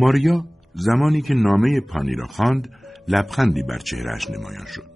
ماریا زمانی که نامه پانی را خواند لبخندی بر چهرهش نمایان شد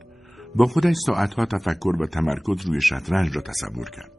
با خودش ساعتها تفکر و تمرکز روی شطرنج را تصور کرد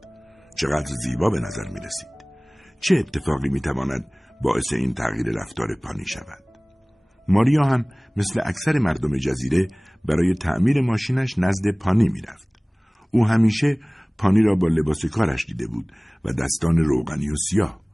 چقدر زیبا به نظر می رسید چه اتفاقی می تواند باعث این تغییر رفتار پانی شود ماریا هم مثل اکثر مردم جزیره برای تعمیر ماشینش نزد پانی می‌رفت. او همیشه پانی را با لباس کارش دیده بود و دستان روغنی و سیاه.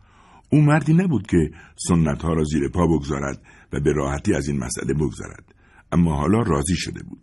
او مردی نبود که سنت ها را زیر پا بگذارد و به راحتی از این مسئله بگذارد. اما حالا راضی شده بود.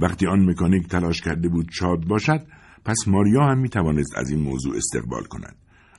وقتی آن مکانیک تلاش کرده بود شاد باشد پس ماریا هم می توانست از این موضوع استقبال کند.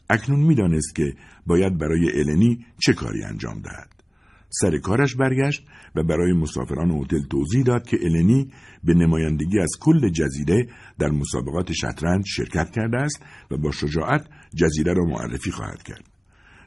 اکنون می‌دانست که باید برای النی چه کاری انجام دهد. سر کارش برگشت و برای مسافران هتل توضیح داد که النی به نمایندگی از کل جزیره در مسابقات شطرنج شرکت کرده است و با شجاعت جزیره را معرفی خواهد کرد.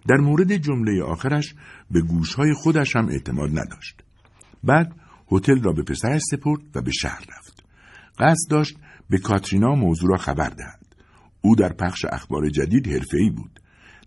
در مورد جمله آخرش به گوشهای خودش هم اعتماد نداشت. بعد هتل را به پسرش سپرد و به شهر رفت. قصد داشت به کاترینا موضوع را خبر دهد. او در پخش اخبار جدید حرفه‌ای بود.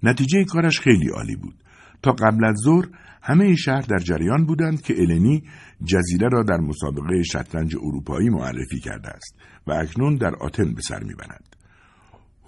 نتیجه کارش خیلی عالی بود. تا قبل از ظهر همه شهر در جریان بودند که النی جزیره را در مسابقه شطرنج اروپایی معرفی کرده است و اکنون در آتن به سر می‌برد.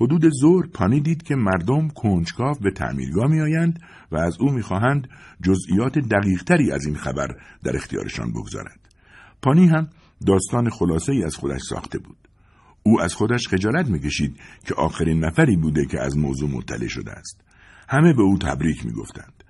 حدود ظهر پانی دید که مردم کنجکاو به تعمیرگاه میآیند و از او می‌خواهند جزئیات دقیقتری از این خبر در اختیارشان بگذارد. پانی هم داستان خلاصه ای از خودش ساخته بود. او از خودش خجالت می‌کشید که آخرین نفری بوده که از موضوع مطلع شده است. همه به او تبریک می‌گفتند.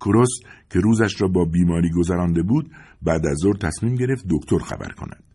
کروس که روزش را با بیماری گذرانده بود بعد از ظهر تصمیم گرفت دکتر خبر کند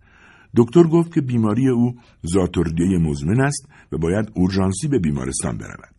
دکتر گفت که بیماری او زاتوردیه مزمن است و باید اورژانسی به بیمارستان برود.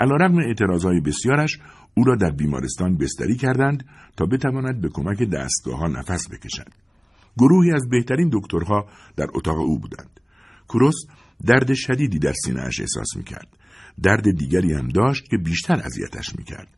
علیرغم اعتراضهای بسیارش او را در بیمارستان بستری کردند تا بتواند به کمک دستگاه ها نفس بکشد. گروهی از بهترین دکترها در اتاق او بودند. کروس درد شدیدی در سینهاش احساس می‌کرد. درد دیگری هم داشت که بیشتر اذیتش می‌کرد.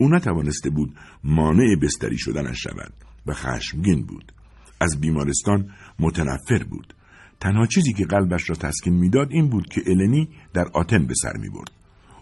او نتوانسته بود مانع بستری شدنش شود و خشمگین بود. از بیمارستان متنفر بود تنها چیزی که قلبش را تسکین می‌داد این بود که النی در آتن به سر می برد.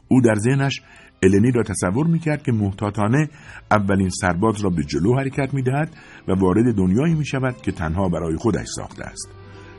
او در ذهنش النی را تصور می کرد که محتاطانه اولین سرباز را به جلو حرکت می دهد و وارد دنیایی می شود که تنها برای خودش ساخته است.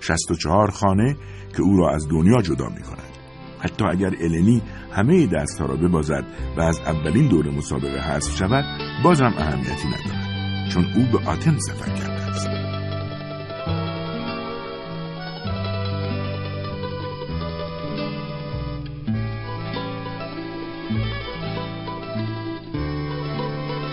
شست و چهار خانه که او را از دنیا جدا می کند. حتی اگر النی همه دستها را ببازد و از اولین دور مسابقه حذف شود بازم اهمیتی ندارد چون او به آتن سفر کرد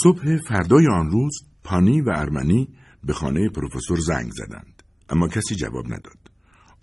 صبح فردای آن روز پانی و ارمنی به خانه پروفسور زنگ زدند. اما کسی جواب نداد.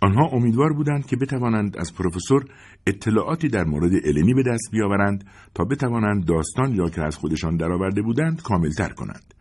آنها امیدوار بودند که بتوانند از پروفسور اطلاعاتی در مورد النی به دست بیاورند تا بتوانند داستان یا که از خودشان درآورده بودند کاملتر کنند.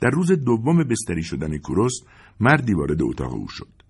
در روز دوم بستری شدن کوروس مردی وارد اتاق او شد.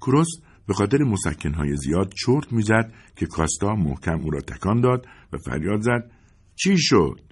کوروس به خاطر مسکنهای زیاد چرت می‌زد که کاستا محکم او را تکان داد و فریاد زد چی شد؟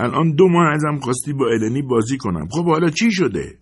الان دو ماه ازم خواستی با النی بازی کنم. خب حالا چی شده؟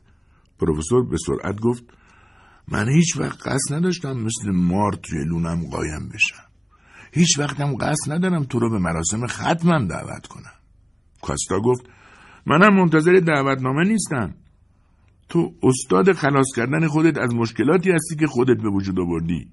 پروفسور به سرعت گفت من هیچ وقت قصد نداشتم مثل مار توی لونم قایم بشم. هیچ وقتم قصد ندارم تو رو به مراسم ختمم دعوت کنم. کاستا گفت منم منتظر دعوتنامه نیستم. تو استاد خلاص کردن خودت از مشکلاتی هستی که خودت به وجود آوردی.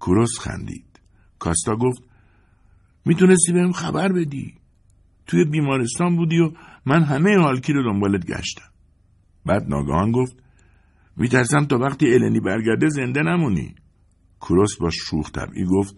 کروس خندید. کاستا گفت می‌تونستی بهم خبر بدی؟ توی بیمارستان بودی و من همه حالکی رو دنبالت گشتم. بعد ناگهان گفت میترسم تا وقتی النی برگرده زنده نمونی. کروس با شوخ طبعی گفت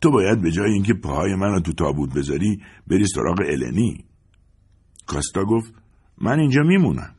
تو باید به جای اینکه پاهای منو تو تابوت بذاری بری سراغ النی. کاستا گفت من اینجا میمونم.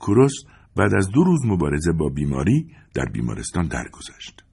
کروس بعد از دو روز مبارزه با بیماری در بیمارستان درگذشت.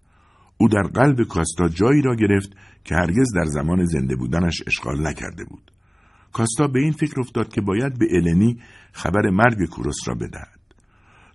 او در قلب کاستا جایی را گرفت که هرگز در زمان زنده بودنش اشغال نکرده بود. کاستا به این فکر افتاد که باید به النی خبر مرگ کوروس را بدهد.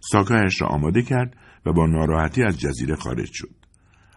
ساکایش را آماده کرد و با ناراحتی از جزیره خارج شد.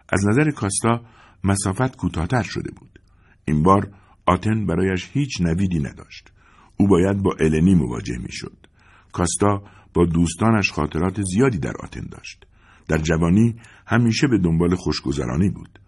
از نظر کاستا مسافت کوتاهتر شده بود. این بار آتن برایش هیچ نویدی نداشت. او باید با النی مواجه می‌شد. کاستا با دوستانش خاطرات زیادی در آتن داشت. در جوانی همیشه به دنبال خوشگذرانی بود.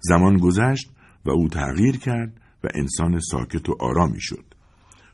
زمان گذشت و او تغییر کرد و انسان ساکت و آرامی شد.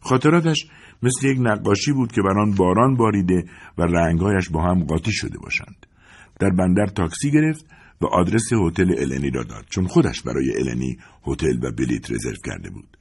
خاطراتش مثل یک نقاشی بود که بر آن باران باریده و رنگهایش با هم قاطی شده باشند. در بندر تاکسی گرفت و آدرس هتل النی را داد چون خودش برای النی هتل و بلیت رزرو کرده بود.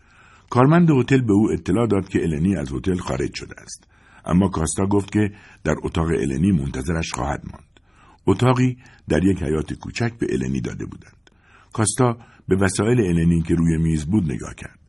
کارمند هتل به او اطلاع داد که النی از هتل خارج شده است. اما کاستا گفت که در اتاق النی منتظرش خواهد ماند. اتاقی در یک حیات کوچک به النی داده بودند. کاستا به وسایل النی که روی میز بود نگاه کرد.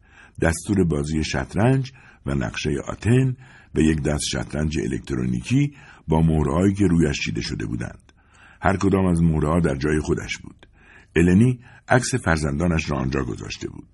دستور بازی شطرنج و نقشه آتن و یک دست شطرنج الکترونیکی با مهرهایی که رویش چیده شده بودند. هر کدام از مهرهها در جای خودش بود. النی عکس فرزندانش را آنجا گذاشته بود.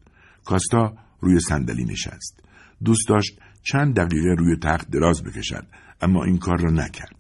کاستا روی صندلی نشست. دوست داشت چند دقیقه روی تخت دراز بکشد اما این کار را نکرد.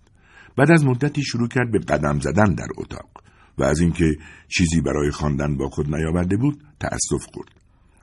بعد از مدتی شروع کرد به قدم زدن در اتاق و از اینکه چیزی برای خواندن با خود نیاورده بود تأسف خورد.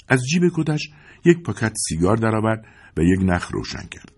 از جیب کتش یک پاکت سیگار درآورد و یک نخ روشن کرد.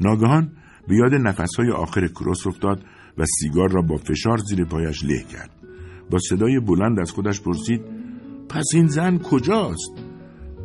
ناگهان به یاد نفسهای آخر کروس افتاد و سیگار را با فشار زیر پایش له کرد. با صدای بلند از خودش پرسید پس این زن کجاست؟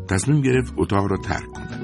تصمیم گرفت اتاق را ترک کند.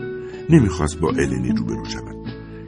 نمی‌خواست با النی روبرو شود.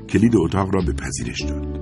کلید اتاق را به پذیرش داد.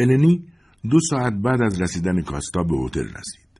النی دو ساعت بعد از رسیدن کاستا به هتل رسید.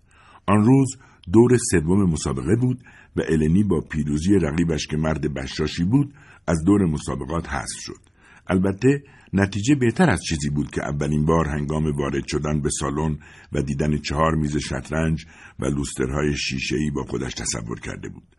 آن روز دور سوم مسابقه بود و النی با پیروزی رقیبش که مرد بشاشی بود از دور مسابقات حذف شد. البته نتیجه بهتر از چیزی بود که اولین بار هنگام وارد شدن به سالن و دیدن چهار میز شطرنج و لوسترهای شیشه‌ای با خودش تصور کرده بود.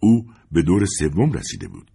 او به دور سوم رسیده بود.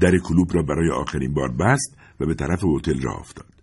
در کلوب را برای آخرین بار بست و به طرف هتل راه افتاد.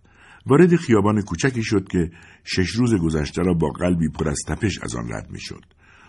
وارد خیابان کوچکی شد که شش روز گذشته را با قلبی پر از تپش از آن رد می‌شد.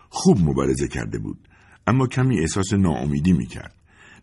خوب مبارزه کرده بود اما کمی احساس ناامیدی می‌کرد.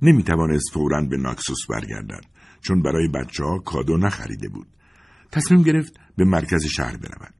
نمی‌توانست فورا به ناکسوس برگردد چون برای بچه ها کادو نخریده بود. تصمیم گرفت به مرکز شهر برود.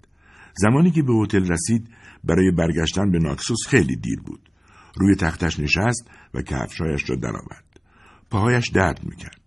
زمانی که به هتل رسید برای برگشتن به ناکسوس خیلی دیر بود. روی تختش نشست و کفشایش را درآورد. پاهایش درد می‌کرد.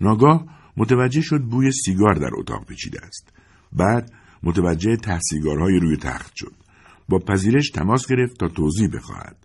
ناگاه متوجه شد بوی سیگار در اتاق پیچیده است. بعد متوجه ته سیگارهای روی تخت شد. با پذیرش تماس گرفت تا توضیح بخواهد.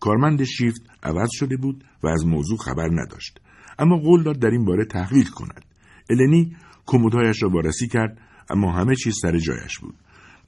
کارمند شیفت عوض شده بود و از موضوع خبر نداشت. اما قول داد در این باره تحقیق کند. النی کمدهایش را وارسی کرد اما همه چیز سر جایش بود.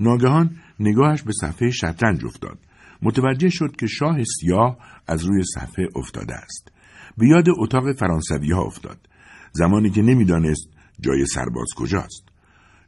ناگهان نگاهش به صفحه شطرنج افتاد. متوجه شد که شاه سیاه از روی صفحه افتاده است. به یاد اتاق فرانسوی ها افتاد. زمانی که نمی‌دانست جای سرباز کجاست.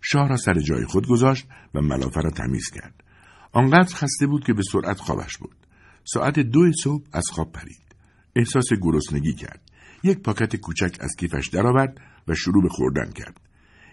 شاه را سر جای خود گذاشت و ملافه را تمیز کرد. آنقدر خسته بود که به سرعت خوابش بود. ساعت دو صبح از خواب پرید. احساس گرسنگی کرد. یک پاکت کوچک از کیفش درآورد و شروع به خوردن کرد.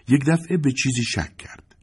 یک دفعه به چیزی شک کرد.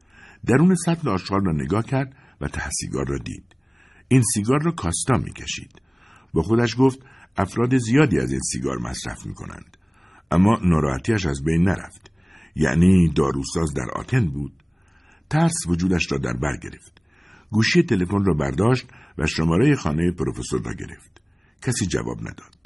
درون سطل آشغال را نگاه کرد و ته سیگار را دید. این سیگار را کاستا می‌کشید. با خودش گفت افراد زیادی از این سیگار مصرف می کنند. اما ناراحتیش از بین نرفت. یعنی داروساز در آتن بود. ترس وجودش را در بر گرفت. گوشی تلفن را برداشت و شماره خانه پروفسور را گرفت. کسی جواب نداد.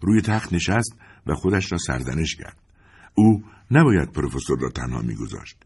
روی تخت نشست و خودش را سرزنش کرد. او نباید پروفسور را تنها میگذاشت.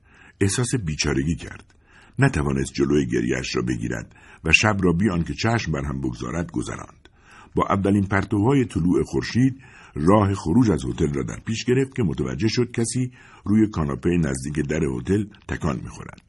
احساس بیچارگی کرد. نتوانست جلوی گریهش را بگیرد و شب را بیان که چشم بر هم بگذارد گذراند. با اولین پرتوهای طلوع خورشید راه خروج از هتل را در پیش گرفت که متوجه شد کسی روی کاناپه نزدیک در هتل تکان می‌خورد.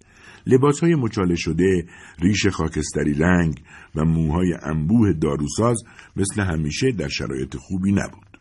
لباس های مچاله شده، ریش خاکستری رنگ و موهای انبوه داروساز مثل همیشه در شرایط خوبی نبود.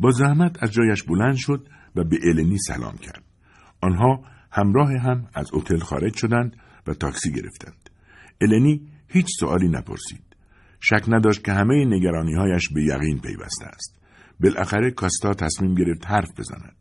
با زحمت از جایش بلند شد و به النی سلام کرد. آنها همراه هم از هتل خارج شدند و تاکسی گرفتند. النی هیچ سوالی نپرسید. شک نداشت که همه نگرانیهایش به یقین پیوسته است. بالاخره کاستا تصمیم گرفت حرف بزند.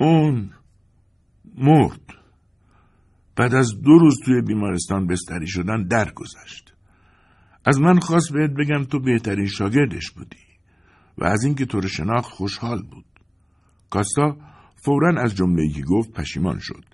اون مرد. بعد از دو روز توی بیمارستان بستری شدن درگذشت. از من خواست بهت بگم تو بهترین شاگردش بودی و از اینکه تو رو شناخت خوشحال بود. کاستا فورا از جمله‌ای که گفت پشیمان شد.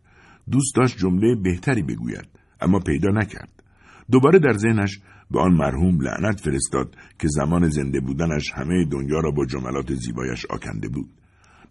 دوست داشت جمله بهتری بگوید اما پیدا نکرد. دوباره در ذهنش به آن مرحوم لعنت فرستاد که زمان زنده بودنش همه دنیا را با جملات زیبایش آکنده بود.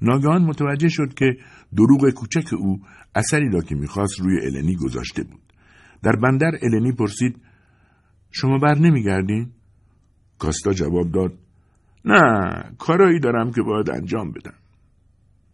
ناگهان متوجه شد که دروغ کوچک او اثری را که می‌خواست روی النی گذاشته بود. در بندر النی پرسید شما بر نمیگردین؟ کاستا جواب داد نه کارایی دارم که باید انجام بدم.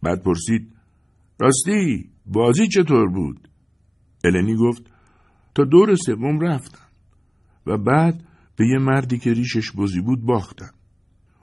بعد پرسید راستی بازی چطور بود؟ النی گفت تا دور سوم رفتم و بعد به یه مردی که ریشش بزی بود باختم.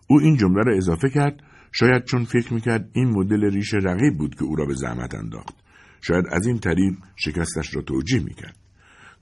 او این جمله را اضافه کرد شاید چون فکر می‌کرد این مدل ریش رقیب بود که او را به زحمت انداخت. شاید از این طریق شکستش را توجیه می‌کرد.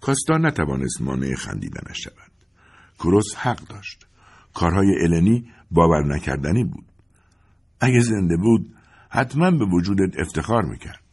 کاستا نتوانست مانع خندیدنش شود. کروس حق داشت. کارهای النی باور نکردنی بود. اگه زنده بود حتما به وجودت افتخار می‌کرد.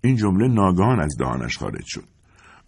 این جمله ناگهان از دهانش خارج شد.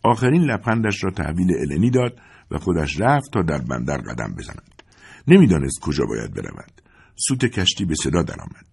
آخرین لبخندش را تحویل النی داد و خودش رفت تا در بندر قدم بزند. نمی‌دانست کجا باید برود. سوت کشتی به صدا درآمد.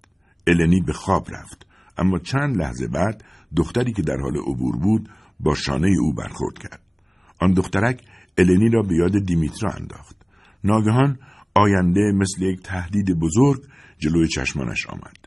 النی به خواب رفت. اما چند لحظه بعد دختری که در حال عبور بود با شانه او برخورد کرد. آن دخترک النی را به یاد دیمیترا انداخت. ناگهان آینده مثل یک تهدید بزرگ جلوی چشمانش آمد.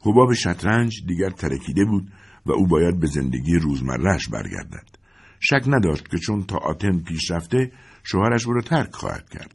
حباب شطرنج دیگر ترکیده بود و او باید به زندگی روزمرهش برگردد. شک نداشت که چون تا آتن پیش رفته شوهرش او را ترک خواهد کرد.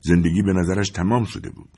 زندگی به نظرش تمام شده بود.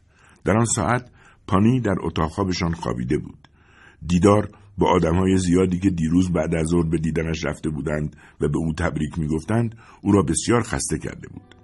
در آن ساعت پانی در اتاق خوابشان خوابیده بود. دیدار با آدمهای زیادی که دیروز بعد از ظهر به دیدنش رفته بودند و به او تبریک می‌گفتند او را بسیار خسته کرده بود.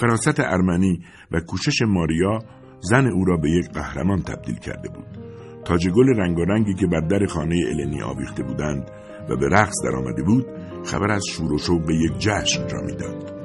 فراست ارمنی و کوشش ماریا زن او را به یک قهرمان تبدیل کرده بود. تاج گل رنگارنگی که بر در خانه النی آویخته بودند و به رقص درآمده بود خبر از شور و شوق یک جشن را می‌داد.